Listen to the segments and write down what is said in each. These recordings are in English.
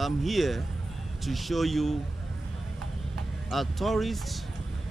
I'm here to show you a tourist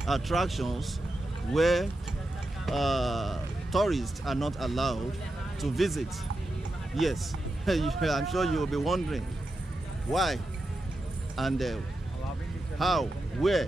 attractions where uh, tourists are not allowed to visit. Yes, I'm sure you'll be wondering why and uh, how, where.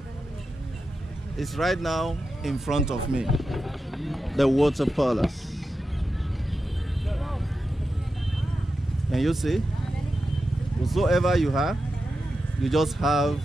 It's right now in front of me, the water palace. Can you see? Whatsoever you have, you just have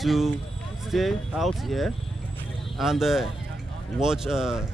to stay out here and uh, watch uh,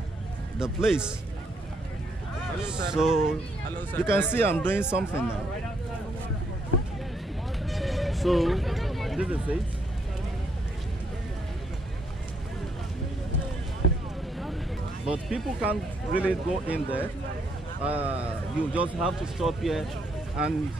the place. So you can see I'm doing something now. So this is it. But people can't really go in there. Uh, you just have to stop here and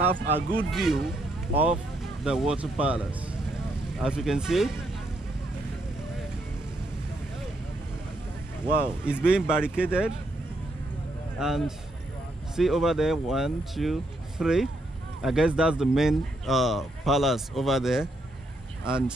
have a good view of the water palace. As you can see, wow, it's being barricaded and see over there, one, two, three. I guess that's the main uh, palace over there. And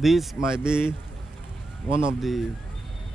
this might be one of the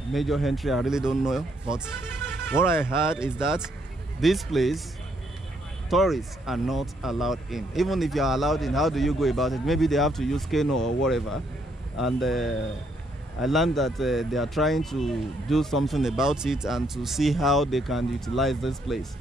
major entry, I really don't know. But what I heard is that this place tourists are not allowed in. Even if you are allowed in, how do you go about it? Maybe they have to use canoe or whatever. And uh, I learned that uh, they are trying to do something about it and to see how they can utilize this place.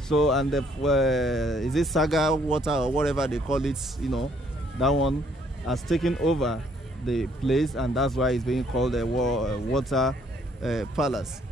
So, and the, uh, is it Saga Water or whatever they call it, you know, that one has taken over the place and that's why it's being called the Water uh, Palace.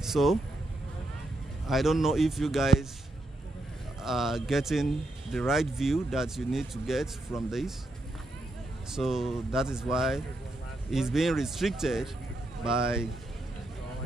So, I don't know if you guys are getting the right view that you need to get from this. So that is why it's being restricted by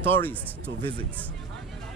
tourists to visit.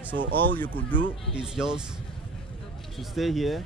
So all you could do is just to stay here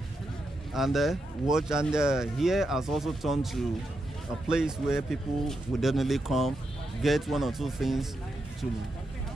and uh, watch. And uh, here has also turned to a place where people would definitely come, get one or two things to,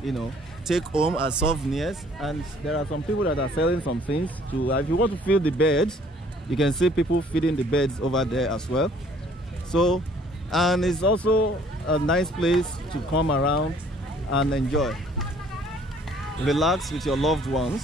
you know, take home as souvenirs. And there are some people that are selling some things to. If you want to feed the birds, you can see people feeding the birds over there as well. So, and it's also a nice place to come around and enjoy. Relax with your loved ones.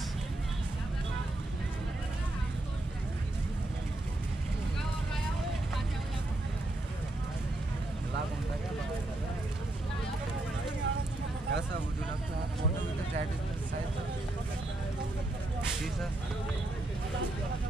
sir, would you like to have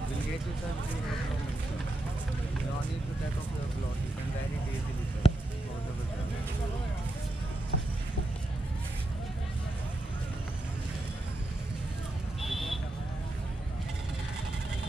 We'll get you. You need to take off your. You can easily.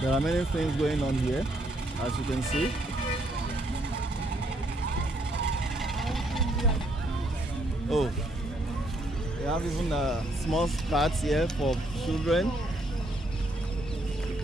There are many things going on here, as you can see. Oh, we have even uh, small carts here for children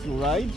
to ride.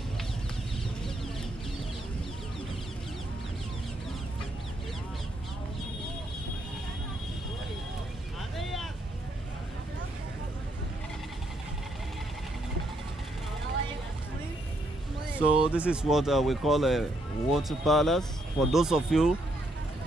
So this is what uh, we call a water palace. For those of you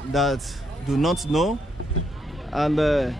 that do not know, and uh,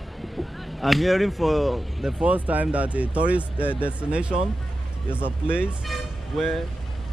I'm hearing for the first time that a tourist uh, destination is a place where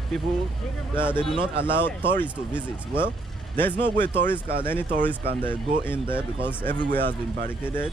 people uh, they do not allow tourists to visit. Well, there's no way tourists can any tourist can uh, go in there because everywhere has been barricaded,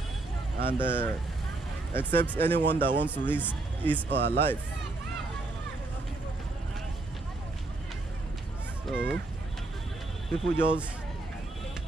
and uh, except anyone that wants to risk his or her life. So people just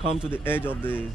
come to the edge of the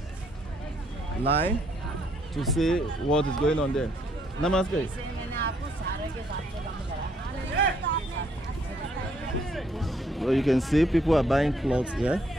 line to see what is going on there. Namaste. So you can see people are buying clothes here. Yeah?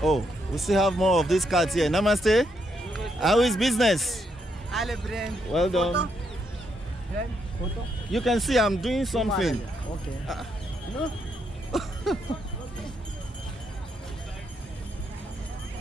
Oh, we still have more of these cards here. Namaste. How is business? Well done. Photo? You can see I'm doing something. Okay. Uh, no.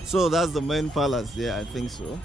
so that's the main palace yeah, I think so.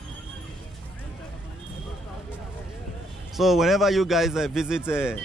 So whenever you guys uh, visit uh,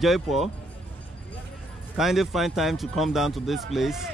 Jaipur, kindly find time to come down to this place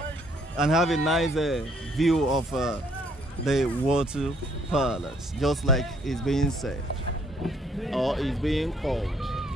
and have a nice uh, view of uh, the water palace, just like it's being said or it's being called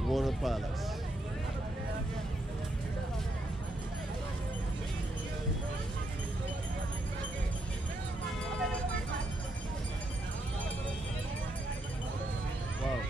water palace. Wow,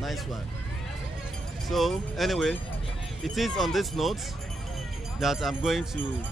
nice one. So anyway, it is on this note that I'm going to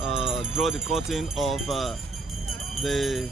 uh, draw the curtain of uh, the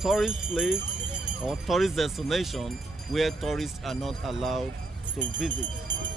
tourist place or tourist destination where tourists are not allowed to visit.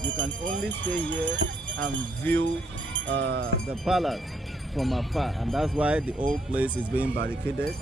You can only stay here and view uh, the palace from afar, and that's why the whole place is being barricaded.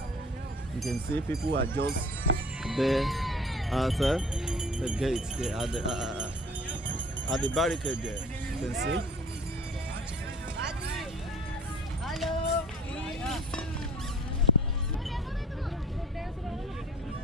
You can see people are just there at uh, the gate, there, at the, uh, uh, at the barricade there. You can see.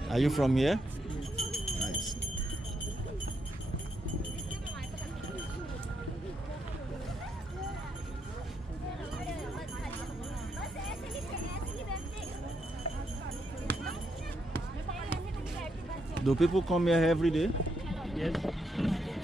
Are you from here? Do people come here every day? Yes.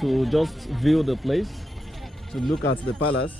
To just view the place? To look at the palace?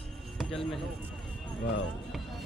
Wow.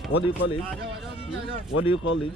What do you call it? What do you call it?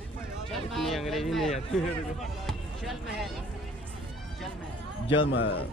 Jalma.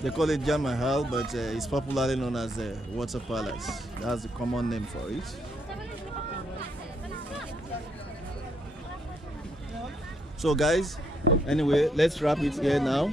They call it Jal Mahal, but uh, it's popularly known as the uh, Water Palace. That's the common name for it. So, guys, anyway, let's wrap it here now.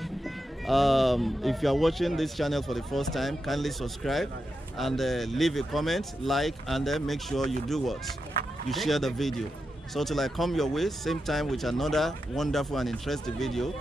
Um, if you are watching this channel for the first time, kindly subscribe and uh, leave a comment, like, and then make sure you do what? You share the video. So till I come your way, same time with another wonderful and interesting video,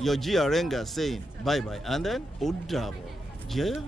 your G Aarenga saying bye bye and then Odabo. Jaya.